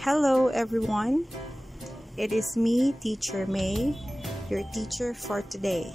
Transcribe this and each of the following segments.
Hello, everyone. It is me, Teacher May, your teacher for today.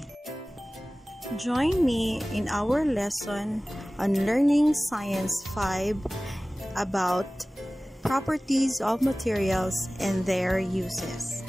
Join me in our lesson on Learning Science 5 about properties of materials and their uses.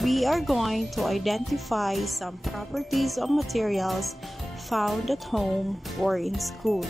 We are going to identify some properties of materials found at home or in school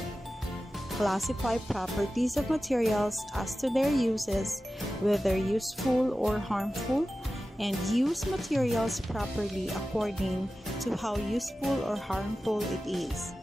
classify properties of materials as to their uses, whether useful or harmful, and use materials properly according to how useful or harmful it is.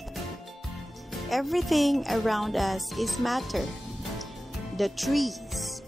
Everything around us is matter. The trees,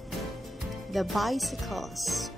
the bicycles,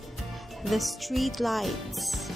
the street lights,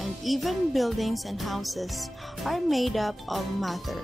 and even buildings and houses are made up of matter.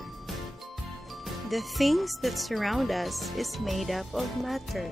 The things that surround us is made up of matter.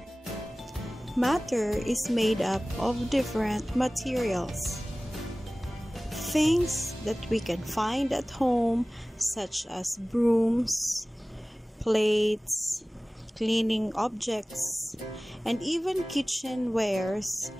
Matter is made up of different materials. Things that we can find at home, such as brooms, plates, cleaning objects, and even kitchen wares,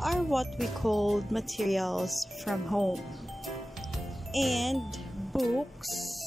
are what we call materials from home. And books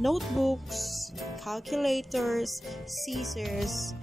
notebooks, calculators, scissors,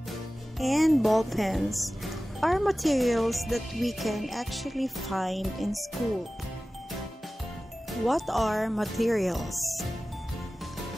and ball pens are materials that we can actually find in school. What are materials?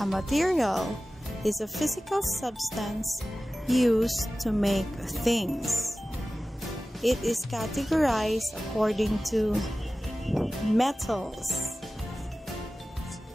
A material is a physical substance used to make things. It is categorized according to metals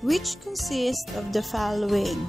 which consist of the following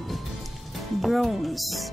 bronze,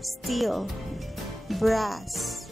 steel, brass,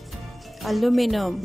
aluminum,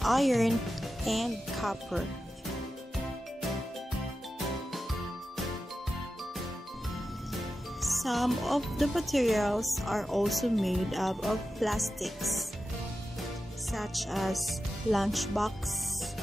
iron, and copper. Some of the materials are also made up of plastics, such as lunchbox,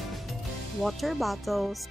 water bottles,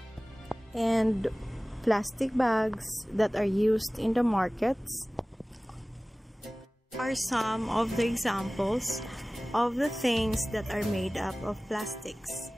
and plastic bags that are used in the markets are some of the examples of the things that are made up of plastics.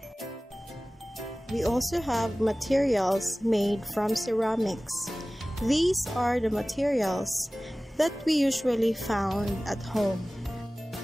We also have materials made from ceramics. These are the materials that we usually found at home.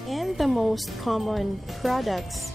And the most common products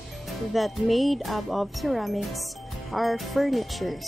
that made up of ceramics are furnitures.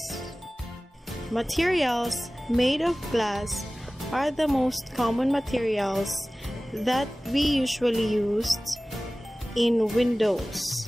Materials made of glass are the most common materials that we usually use in windows,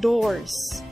doors,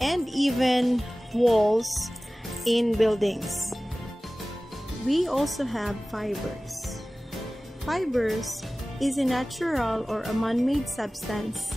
and even walls in buildings. We also have fibers. Fibers is a natural or a man-made substance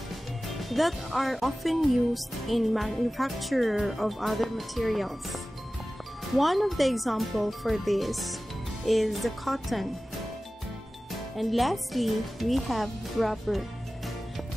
that are often used in manufacture of other materials. One of the example for this is the cotton. And lastly, we have rubber.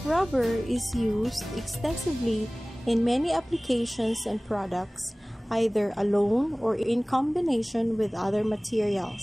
Rubber is used extensively in many applications and products, either alone or in combination with other materials.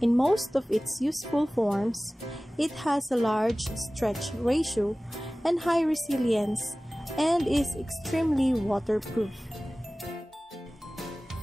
In most of its useful forms, it has a large stretch ratio and high resilience and is extremely waterproof.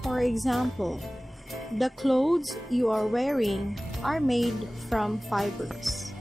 For example, the clothes you are wearing are made from fibers.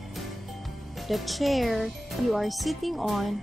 The chair you are sitting on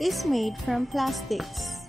is made from plastics.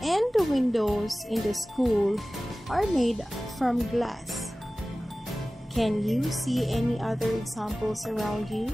And the windows in the school are made from glass. Can you see any other examples around you?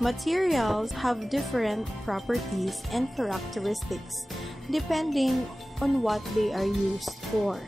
Materials have different properties and characteristics depending on what they are used for.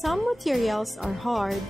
Some materials are hard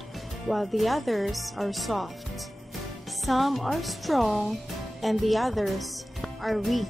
while the others are soft. Some are strong and the others are weak.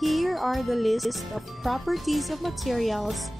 Here are the list of properties of materials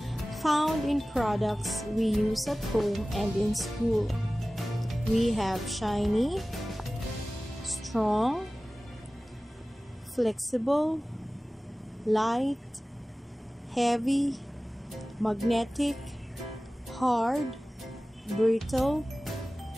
found in products we use at home and in school. We have shiny, strong, flexible, light, heavy, magnetic, hard, brittle,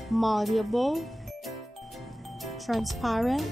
malleable, transparent,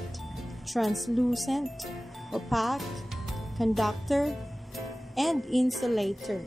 translucent, opaque, conductor, and insulator.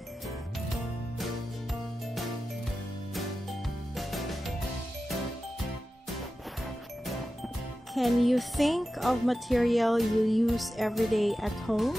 Can you think of material you use every day at home?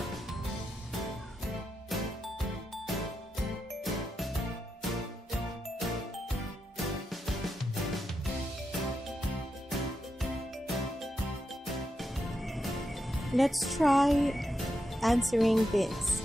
Let's try answering this.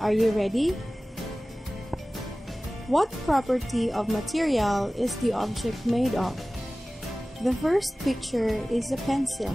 Are you ready? What property of material is the object made of? The first picture is a pencil.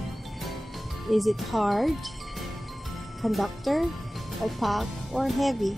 Is it hard, conductor, opaque, or heavy?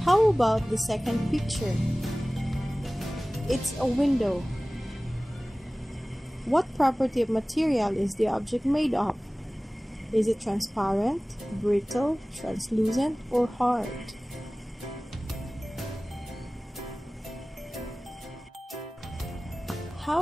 How about the second picture? It's a window. What property of material is the object made of? Is it transparent, brittle, translucent, or hard?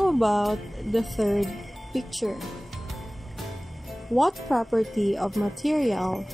How about the third picture? What property of material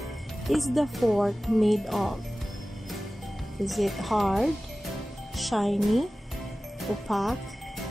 is the fork made of? Is it hard, shiny, opaque,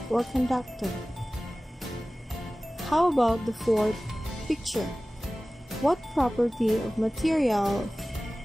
or conductor? How about the fourth picture? What property of material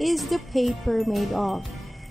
is the paper made of?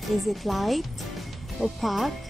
Is it light, opaque,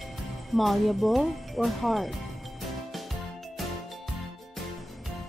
malleable, or hard?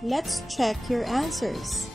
Let's check your answers.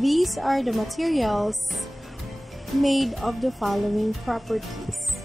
These are the materials made of the following properties.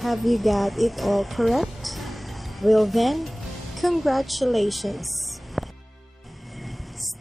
Have you got it all correct? Well then, congratulations!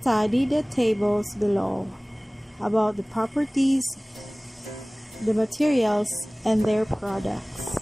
Study the tables below about the properties, the materials, and their products.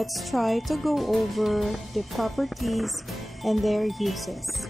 Let's try to go over the properties and their uses.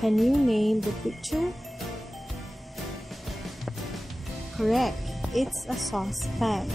Can you name the picture? Correct, it's a saucepan.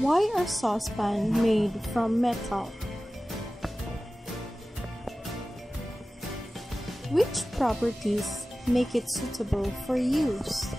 Why are saucepans made from metal? Which properties make it suitable for use?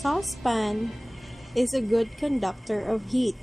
Saucepan is a good conductor of heat.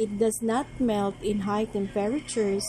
It does not melt in high temperatures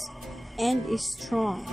and is strong.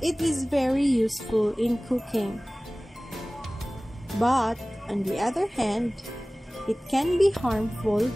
It is very useful in cooking. But on the other hand, it can be harmful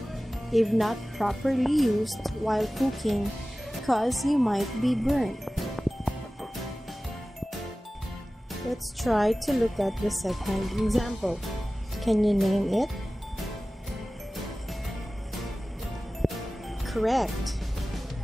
if not properly used while cooking because you might be burned. Let's try to look at the second example. Can you name it? Correct.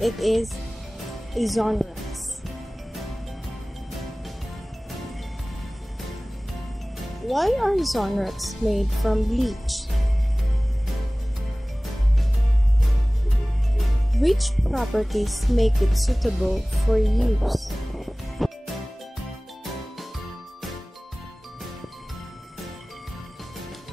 It is Zonrox. Why are Zonrox made from bleach? Which properties make it suitable for use?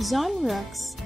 Zonrox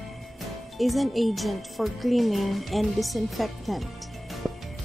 is an agent for cleaning and disinfectant,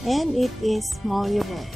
and it is malleable.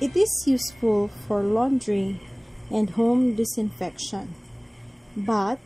It is useful for laundry and home disinfection, but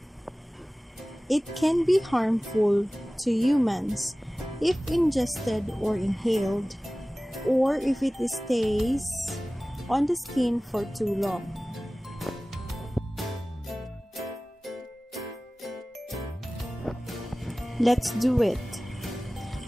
it can be harmful to humans if ingested or inhaled or if it stays on the skin for too long. Let's do it.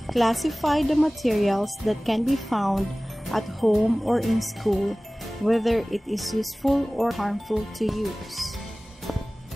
Classify the materials that can be found at home or in school, whether it is useful or harmful to use.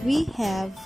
We have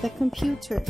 the computer.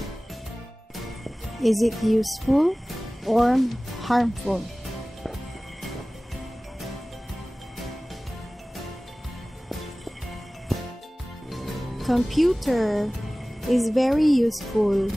Is it useful or harmful? Computer is very useful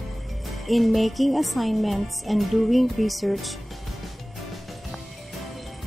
in making assignments and doing research.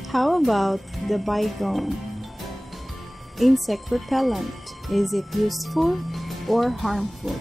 How about the Baygon? Insect repellent. Is it useful or harmful?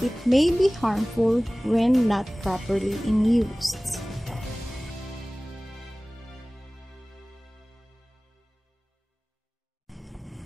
It may be harmful when not properly in use.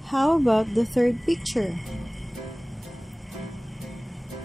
How about the third picture?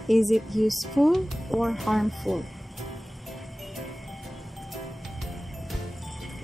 Is it useful or harmful?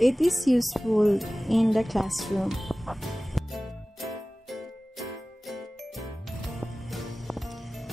It is useful in the classroom.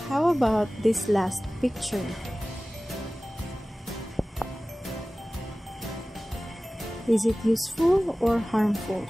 How about this last picture? Is it useful or harmful?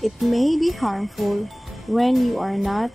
It may be harmful when you are not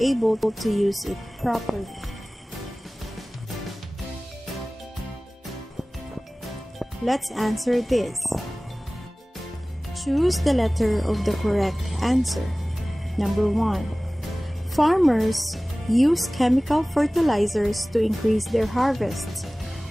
able to use it properly. Let's answer this. Choose the letter of the correct answer. Number 1. Farmers use chemical fertilizers to increase their harvests.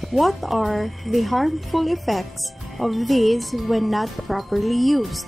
What are the harmful effects of these when not properly used?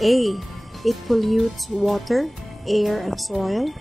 A. It pollutes water, air, and soil.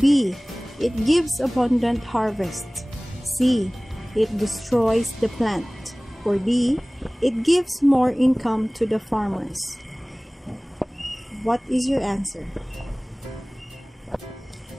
B. It gives abundant harvest. C. It destroys the plant. Or D. It gives more income to the farmers. What is your answer?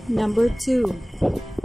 Number two,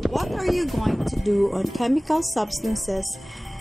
what are you going to do on chemical substances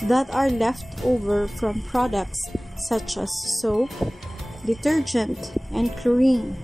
that are left over from products such as soap, detergent, and chlorine?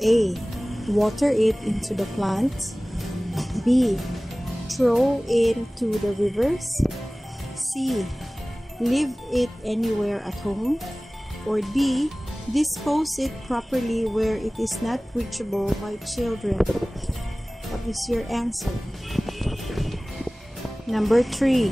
A. Water it into the plants. B. Throw it to the rivers. C. Leave it anywhere at home. Or D. Dispose it properly where it is not reachable by children. What is your answer? Number 3.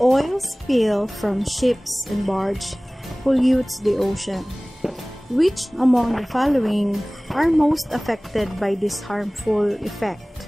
Oil spill from ships and barge pollutes the ocean. Which among the following are most affected by this harmful effect?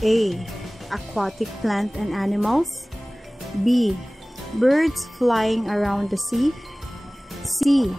A. Aquatic plant and animals. B. Birds flying around the sea. C.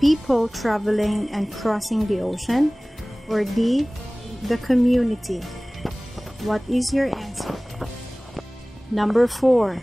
People traveling and crossing the ocean. Or D. The community. What is your answer? Number 4.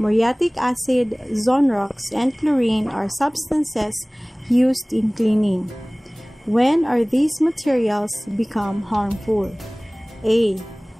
Muriatic acid, Zonrox, and chlorine are substances used in cleaning. When are these materials become harmful? A.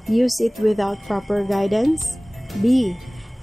Use it without proper guidance. B.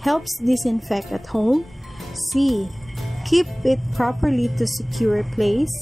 Helps disinfect at home. C. Keep it properly to secure place.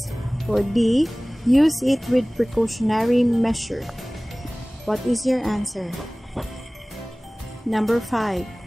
Or D. Use it with precautionary measure. What is your answer? Number 5.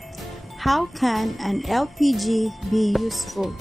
How can an LPG be useful?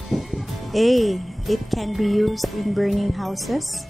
A. It can be used in burning houses.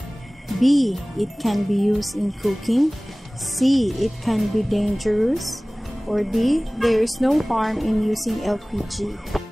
B. It can be used in cooking. C. It can be dangerous. Or D. There is no harm in using LPG.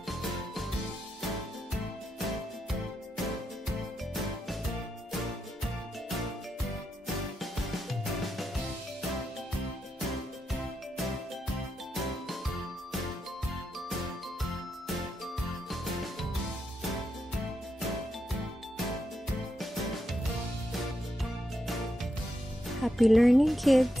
Happy learning, kids!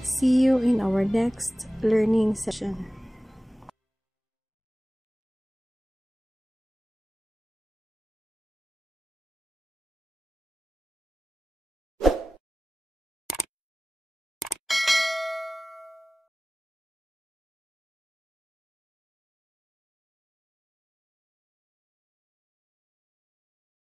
See you in our next learning session.